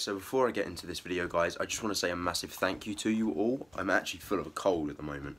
so before I get into this video guys, I just want to say a massive thank you to you all. I'm actually full of a cold at the moment,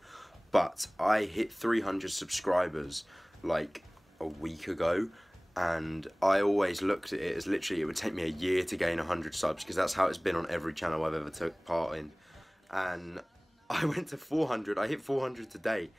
but I hit 300 subscribers like a week ago, and I always looked at it as literally it would take me a year to gain 100 subs, because that's how it's been on every channel I've ever took part in, and I went to 400, I hit 400 today,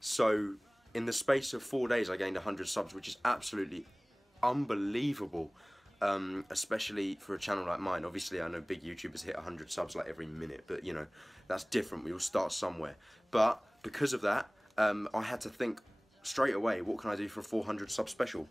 so in the space of four days I gained 100 subs, which is absolutely unbelievable um, especially for a channel like mine. Obviously, I know big YouTubers hit 100 subs like every minute, but you know, that's different. We all start somewhere. But because of that, um, I had to think straight away, what can I do for a 400 sub special?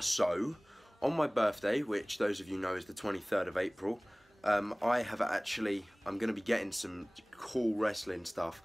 So, on my birthday, which those of you know is the 23rd of April, um, I have actually, I'm going to be getting some cool wrestling stuff,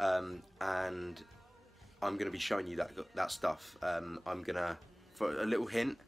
um, and I'm going to be showing you that that stuff. Um, I'm going to, for a little hint,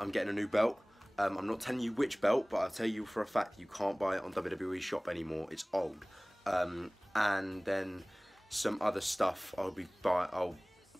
I'm getting a new belt. Um, I'm not telling you which belt, but I'll tell you for a fact you can't buy it on WWE Shop anymore. It's old. Um, and then some other stuff I'll be buy I'll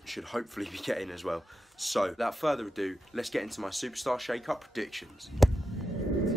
should hopefully be getting as well. So, without further ado, let's get into my Superstar Shake-Up predictions.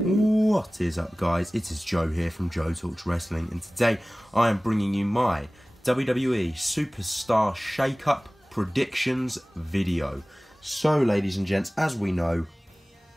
What is up guys, it is Joe here from Joe Talks Wrestling and today I am bringing you my WWE Superstar Shake-Up predictions video. So, ladies and gents, as we know,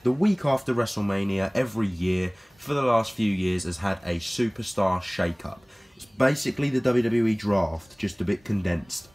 the week after WrestleMania every year for the last few years has had a superstar shake-up. It's basically the WWE draft, just a bit condensed.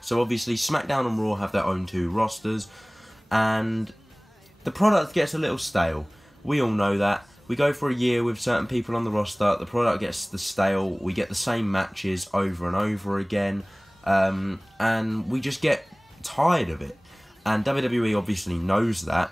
So obviously SmackDown and Raw have their own two rosters, and the product gets a little stale. We all know that. We go for a year with certain people on the roster, the product gets the stale, we get the same matches over and over again, um, and we just get tired of it. And WWE obviously knows that.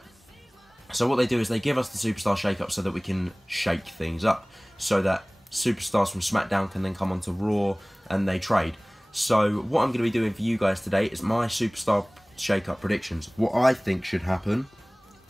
So what they do is they give us the Superstar Shake-Up so that we can shake things up. So that superstars from SmackDown can then come onto Raw and they trade. So what I'm going to be doing for you guys today is my Superstar Shake-Up predictions. What I think should happen,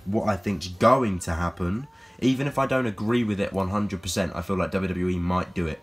what I think's going to happen, even if I don't agree with it 100%, I feel like WWE might do it.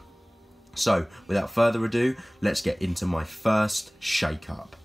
So, without further ado, let's get into my first shake-up.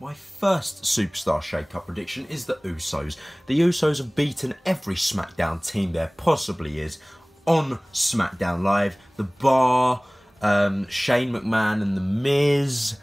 My first Superstar Shake-Up prediction is the Usos. The Usos have beaten every SmackDown team there possibly is on SmackDown Live. The Bar, um, Shane McMahon and The Miz,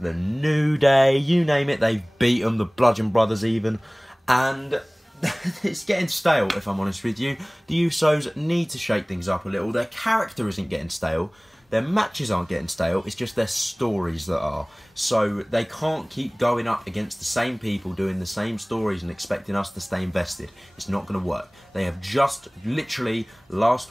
The New Day, you name it, they've beaten the Bludgeon Brothers even. And it's getting stale, if I'm honest with you. The Usos need to shake things up a little. Their character isn't getting stale. Their matches aren't getting stale, it's just their stories that are. So they can't keep going up against the same people doing the same stories and expecting us to stay invested. It's not going to work. They have just literally last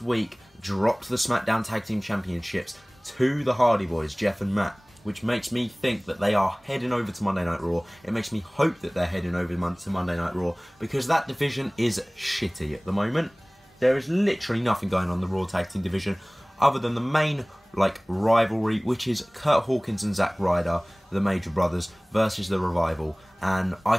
week dropped the SmackDown Tag Team Championships to the Hardy Boys, Jeff and Matt which makes me think that they are heading over to Monday Night Raw. It makes me hope that they're heading over to Monday Night Raw because that division is shitty at the moment. There is literally nothing going on in the Raw Tag Team division other than the main like rivalry, which is Curt Hawkins and Zack Ryder, the Major Brothers, versus the Revival, and I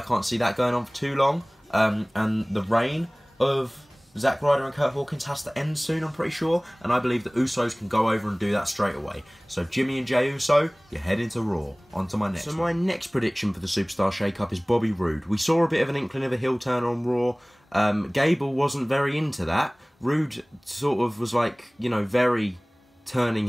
can't see that going on for too long. Um, and the reign of Zack Ryder and Curt Hawkins has to end soon, I'm pretty sure, and I believe the Usos can go over and do that straight away. So Jimmy and Jey Uso, you're heading to Raw. On to my next. So my next prediction for the Superstar Shake-Up is Bobby Roode. We saw a bit of an inkling of a heel turn on Raw. Um, Gable wasn't very into that. Roode sort of was like, you know, very turning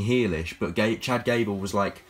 heelish, but Ga Chad Gable was like,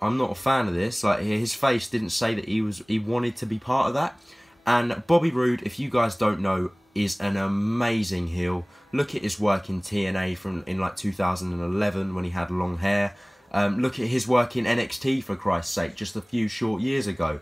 I'm not a fan of this. Like his face didn't say that he was he wanted to be part of that. And Bobby Roode, if you guys don't know, is an amazing heel. Look at his work in TNA from in like 2011 when he had long hair. Um, look at his work in NXT for Christ's sake, just a few short years ago.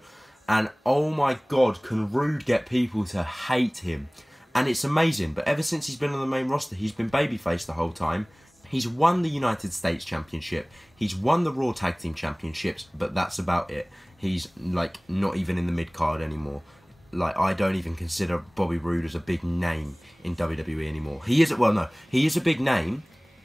And oh my God, can Roode get people to hate him? And it's amazing. But ever since he's been on the main roster, he's been babyface the whole time. He's won the United States Championship. He's won the Raw Tag Team Championships, but that's about it. He's like not even in the mid card anymore. Like I don't even consider Bobby Roode as a big name in WWE anymore. He is well, no, he is a big name,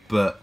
but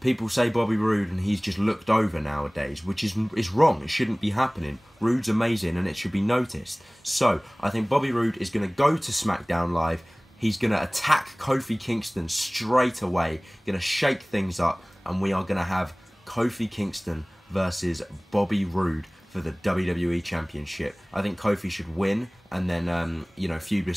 people say Bobby Roode and he's just looked over nowadays, which is is wrong. It shouldn't be happening. Roode's amazing and it should be noticed. So I think Bobby Roode is going to go to SmackDown Live He's going to attack Kofi Kingston straight away, going to shake things up, and we are going to have Kofi Kingston versus Bobby Roode for the WWE Championship. I think Kofi should win and then um, you know feud with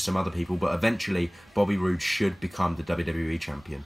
some other people. But eventually, Bobby Roode should become the WWE champion.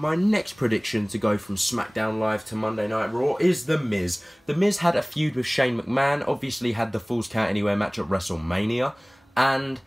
My next prediction to go from SmackDown Live to Monday Night Raw is The Miz. The Miz had a feud with Shane McMahon, obviously had the Falls Count Anywhere match at WrestleMania, and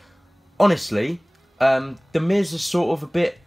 honestly, um, The Miz is sort of a bit.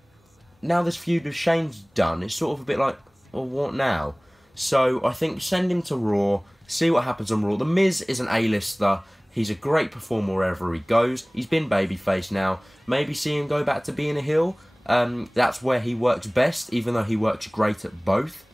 Now this feud with Shane's done, it's sort of a bit like, well, what now? So I think send him to Raw, see what happens on Raw. The Miz is an A-lister. He's a great performer wherever he goes. He's been babyface now. Maybe see him go back to being a heel. Um, that's where he works best, even though he works great at both.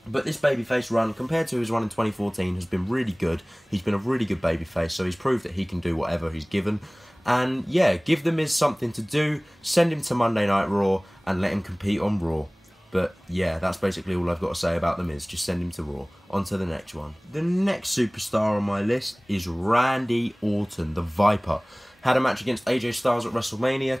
But this babyface run, compared to his run in 2014, has been really good. He's been a really good babyface, so he's proved that he can do whatever he's given. And yeah, give The Miz something to do, send him to Monday Night Raw, and let him compete on Raw. But yeah, that's basically all I've got to say about The Miz. Just send him to Raw. On to the next one. The next superstar on my list is Randy Orton, the Viper. Had a match against AJ Styles at WrestleMania,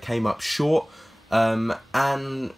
came up short. Um, and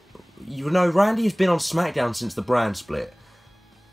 you know, Randy has been on SmackDown since the brand split.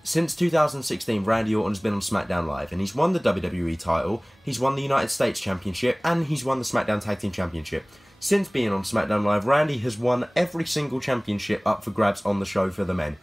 Since 2016, Randy Orton has been on SmackDown Live, and he's won the WWE title, he's won the United States Championship, and he's won the SmackDown Tag Team Championship. Since being on SmackDown Live, Randy has won every single championship up for grabs on the show for the men.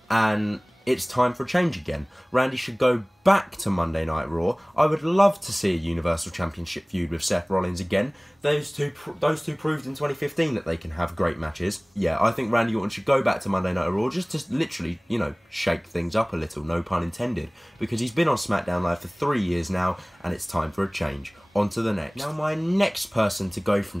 And it's time for a change again. Randy should go back to Monday Night Raw. I would love to see a Universal Championship feud with Seth Rollins again. Those two, those two proved in 2015 that they can have great matches. Yeah, I think Randy Orton should go back to Monday Night Raw just to literally, you know, shake things up a little. No pun intended, because he's been on SmackDown Live for three years now, and it's time for a change. On to the next. Now, my next person to go from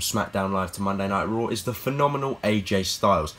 SmackDown Live to Monday Night Raw is the phenomenal AJ Styles.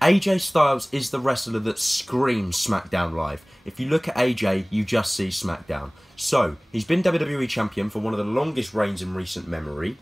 AJ Styles is the wrestler that screams SmackDown Live. If you look at AJ, you just see SmackDown. So, he's been WWE Champion for one of the longest reigns in recent memory.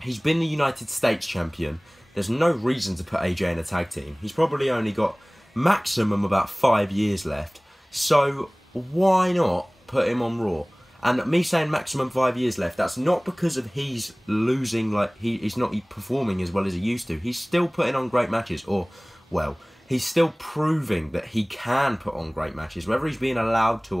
He's been the United States Champion. There's no reason to put AJ in a tag team. He's probably only got maximum about five years left. So, why not put him on Raw? And me saying maximum five years left, that's not because of he's losing, like, he, he's not performing as well as he used to. He's still putting on great matches, or, well, he's still proving that he can put on great matches. Whether he's being allowed to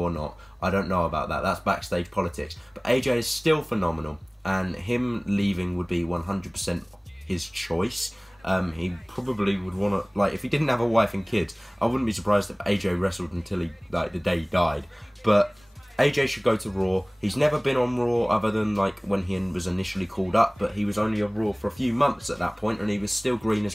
or not, I don't know about that. That's backstage politics. But AJ is still phenomenal, and him leaving would be 100% his choice. Um, he probably would want to, like, if he didn't have a wife and kids, I wouldn't be surprised if AJ wrestled until he, like, the day he died. But AJ should go to Raw. He's never been on Raw other than like when he was initially called up, but he was only on Raw for a few months at that point, and he was still green as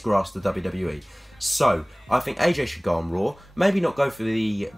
grass to WWE. So I think AJ should go on Raw. Maybe not go for the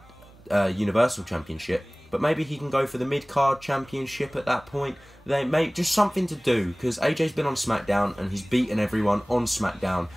uh, Universal Championship, but maybe he can go for the mid card championship at that point. They may just something to do because AJ's been on SmackDown and he's beaten everyone on SmackDown.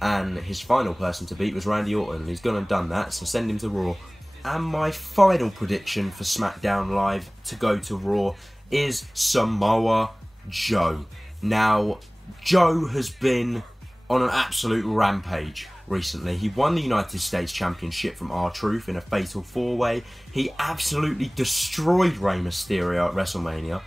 And his final person to beat was Randy Orton. and He's gone and done that, so send him to Raw and my final prediction for SmackDown Live to go to Raw is Samoa Joe. Now, Joe has been on an absolute rampage recently. He won the United States Championship from R-Truth in a fatal four-way. He absolutely destroyed Rey Mysterio at WrestleMania.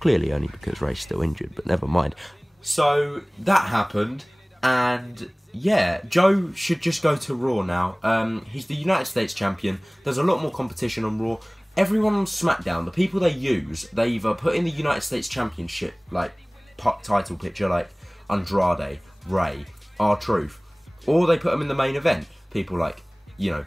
Clearly only because Rey's still injured, but never mind. So that happened, and yeah, Joe should just go to Raw now. Um, he's the United States champion. There's a lot more competition on Raw. Everyone on SmackDown, the people they use, they either put in the United States Championship like title picture, like Andrade, Rey, R-Truth, or they put them in the main event. People like you know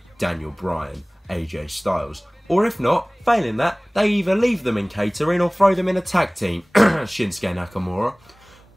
Daniel Bryan, AJ Styles, or if not, failing that, they either leave them in catering or throw them in a tag team, Shinsuke Nakamura.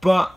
But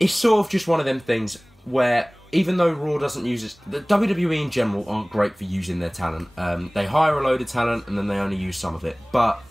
it's sort of just one of them things where even though Raw doesn't use it, the WWE in general aren't great for using their talent. Um, they hire a load of talent and then they only use some of it. But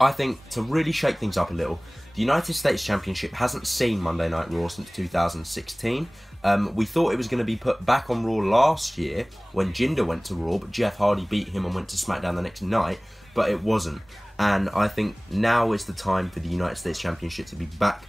I think to really shake things up a little, the United States Championship hasn't seen Monday Night Raw since 2016. Um, we thought it was going to be put back on Raw last year when Jinder went to Raw, but Jeff Hardy beat him and went to SmackDown the next night, but it wasn't. And I think now is the time for the United States Championship to be back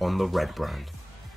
on the red brand.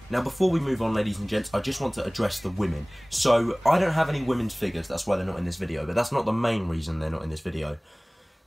Now, before we move on, ladies and gents, I just want to address the women. So, I don't have any women's figures, that's why they're not in this video, but that's not the main reason they're not in this video.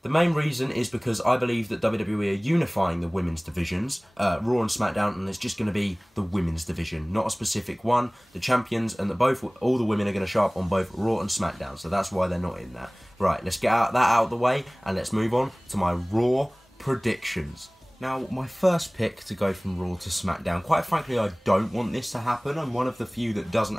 The main reason is because I believe that WWE are unifying the women's divisions, uh, Raw and SmackDown, and it's just going to be the women's division, not a specific one. The champions and the both, all the women are going to show up on both Raw and SmackDown, so that's why they're not in that. Right, let's get out that out of the way, and let's move on to my Raw predictions. Now, my first pick to go from Raw to SmackDown, quite frankly, I don't want this to happen. I'm one of the few that doesn't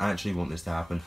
actually want this to happen.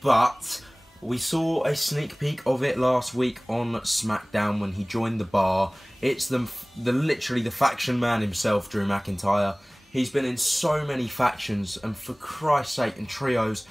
But we saw a sneak peek of it last week on SmackDown when he joined the bar. It's the, the literally the faction man himself, Drew McIntyre. He's been in so many factions, and for Christ's sake, in trios,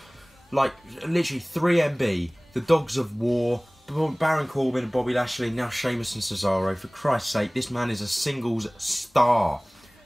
like literally 3MB, the Dogs of War, Baron Corbin and Bobby Lashley, now Sheamus and Cesaro. For Christ's sake, this man is a singles star.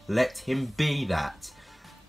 Let him be that.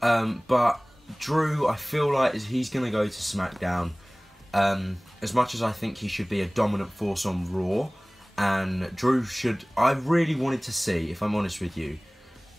Um, but Drew, I feel like he's going to go to SmackDown. Um, as much as I think he should be a dominant force on Raw, and Drew should. I really wanted to see, if I'm honest with you.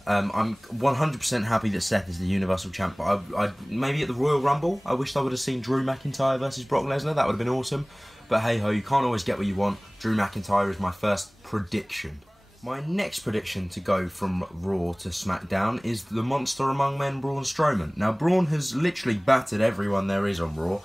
Um, I'm 100% happy that Seth is the Universal Champ, but I, I, maybe at the Royal Rumble, I wish I would have seen Drew McIntyre versus Brock Lesnar. That would have been awesome. But hey ho, you can't always get what you want. Drew McIntyre is my first prediction. My next prediction to go from Raw to SmackDown is the monster among men, Braun Strowman. Now, Braun has literally battered everyone there is on Raw.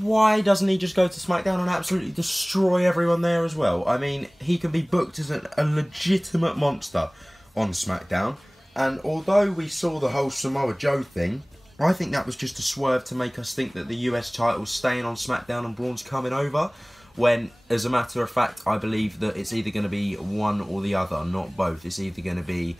Why doesn't he just go to SmackDown and absolutely destroy everyone there as well? I mean, he can be booked as a, legitimate monster on SmackDown. And although we saw the whole Samoa Joe thing, I think that was just a swerve to make us think that the US title's staying on SmackDown and Braun's coming over. When, as a matter of fact, I believe that it's either going to be one or the other, not both. It's either going to be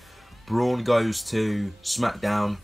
Braun goes to SmackDown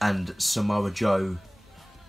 and Samoa Joe,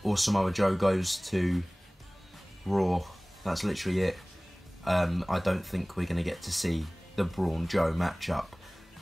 or Samoa Joe goes to Raw. That's literally it. Um, I don't think we're going to get to see the Braun Joe matchup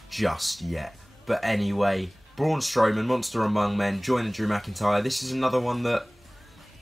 just yet. But anyway, Braun Strowman, Monster Among Men, joining Drew McIntyre. This is another one that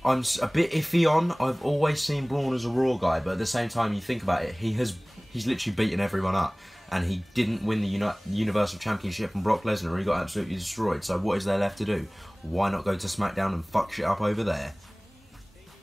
I'm a bit iffy on. I've always seen Braun as a Raw guy, but at the same time, you think about it, he has he's literally beaten everyone up, and he didn't win the Uni Universal Championship from Brock Lesnar. He got absolutely destroyed. So what is there left to do? Why not go to SmackDown and fuck shit up over there?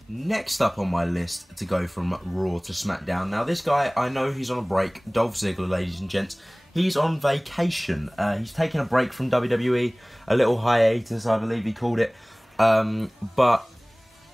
Next up on my list to go from Raw to SmackDown. Now this guy, I know he's on a break. Dolph Ziggler, ladies and gents. He's on vacation. Uh, he's taking a break from WWE, a little hiatus, I believe he called it. Um, but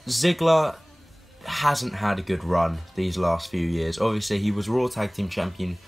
Ziggler hasn't had a good run these last few years. Obviously, he was Raw Tag Team Champion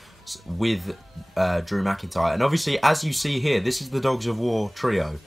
with uh, Drew McIntyre. And obviously, as you see here, this is the Dogs of War trio.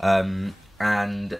Um, and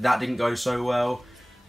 that didn't go so well.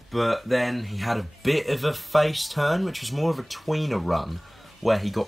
But then he had a bit of a face turn, which was more of a tweener run, where he got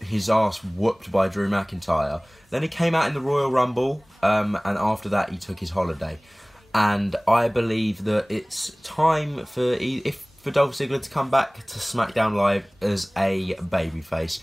his ass whooped by Drew McIntyre. Then he came out in the Royal Rumble, um, and after that he took his holiday. And I believe that it's time for if for Dolph Ziggler to come back to SmackDown Live as a babyface.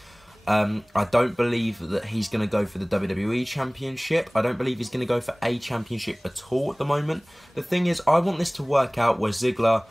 Um, I don't believe that he's going to go for the WWE Championship. I don't believe he's going to go for a championship at all at the moment. The thing is, I want this to work out where Ziggler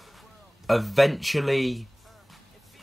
eventually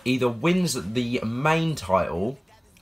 either wins the main title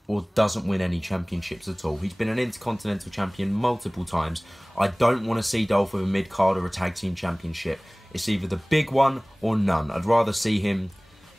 or doesn't win any championships at all. He's been an Intercontinental Champion multiple times. I don't want to see Dolph with a mid-card or a Tag Team Championship. It's either the big one or none. I'd rather see him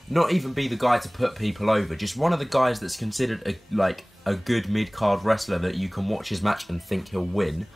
not even be the guy to put people over. Just one of the guys that's considered a, like a good mid-card wrestler that you can watch his match and think he'll win.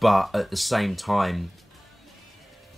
But at the same time,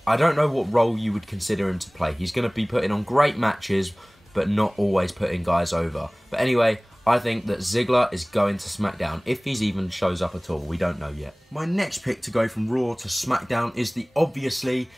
I don't know what role you would consider him to play. He's going to be putting on great matches, but not always putting guys over. But anyway, I think that Ziggler is going to SmackDown, if he's even shows up at all. We don't know yet. My next pick to go from Raw to SmackDown is the obviously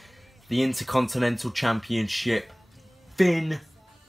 the Intercontinental Championship, Finn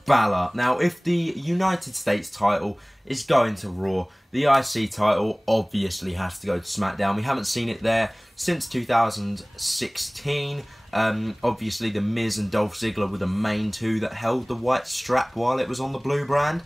Balor. Now, if the United States title is going to Raw, the IC title obviously has to go to SmackDown. We haven't seen it there since 2016. Um, obviously, The Miz and Dolph Ziggler were the main two that held the white strap while it was on the blue brand.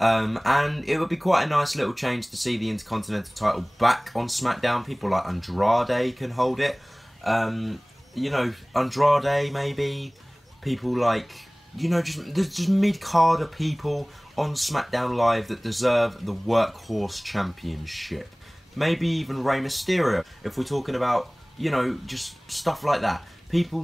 Um, and it would be quite a nice little change to see the Intercontinental title back on SmackDown. People like Andrade can hold it. Um, you know, Andrade maybe. People like, you know, just there's just mid-carder people on SmackDown Live that deserve the Workhorse Championship. Maybe even Rey Mysterio, if we're talking about, you know, just stuff like that people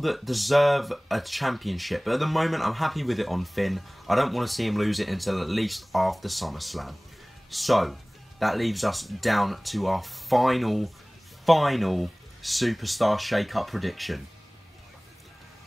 that deserve a championship. But at the moment, I'm happy with it on Finn. I don't want to see him lose it until at least after SummerSlam. So, that leaves us down to our final, final Superstar Shake-Up prediction.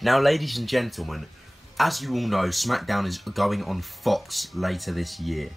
Now, ladies and gentlemen, as you all know, SmackDown is going on Fox later this year.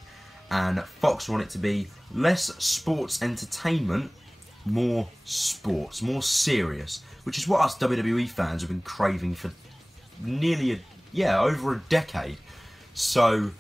and Fox want it to be less sports entertainment, more sports, more serious, which is what us WWE fans have been craving for nearly a yeah over a decade. So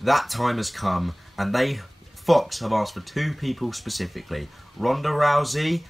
that time has come, and they Fox have asked for two people specifically: Ronda Rousey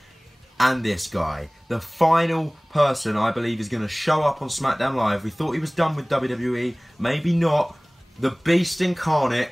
and this guy. The final person I believe is going to show up on SmackDown Live. We thought he was done with WWE, maybe not. The Beast incarnate,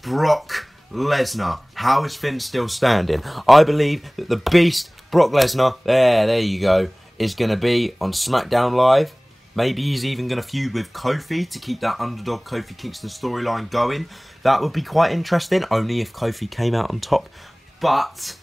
Brock Lesnar. How is Finn still standing? I believe that the Beast, Brock Lesnar, there, there you go, is going to be on SmackDown Live. Maybe he's even going to feud with Kofi to keep that underdog Kofi Kingston storyline going. That would be quite interesting, only if Kofi came out on top. But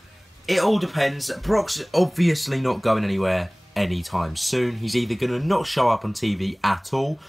it all depends. Brock's obviously not going anywhere anytime soon. He's either going to not show up on TV at all.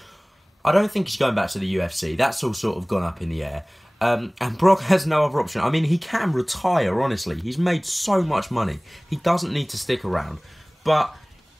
I don't think he's going back to the UFC. That's all sort of gone up in the air. Um, and Brock has no other option. I mean, he can retire, honestly. He's made so much money. He doesn't need to stick around. But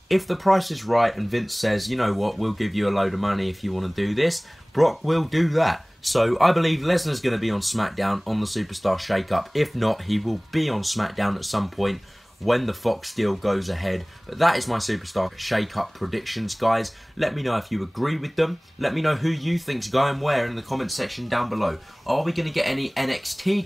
if the price is right and Vince says, you know what, we'll give you a load of money if you want to do this, Brock will do that. So I believe Lesnar's going to be on SmackDown on the Superstar Shake-Up. If not, he will be on SmackDown at some point when the Fox deal goes ahead. But that is my Superstar Shake-Up predictions, guys. Let me know if you agree with them. Let me know who you think's going where in the comment section down below. Are we going to get any NXT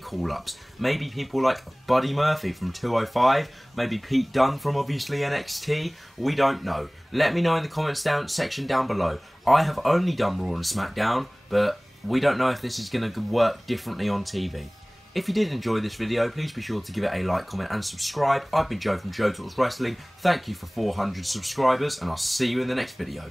call-ups? Maybe people like Buddy Murphy from 205, maybe Pete Dunne from obviously NXT. We don't know. Let me know in the comments down section down below. I have only done Raw and SmackDown, but we don't know if this is going to work differently on TV. If you did enjoy this video, please be sure to give it a like, comment and subscribe. I've been Joe from Joe Talks Wrestling. Thank you for 400 subscribers and I'll see you in the next video.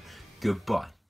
Goodbye.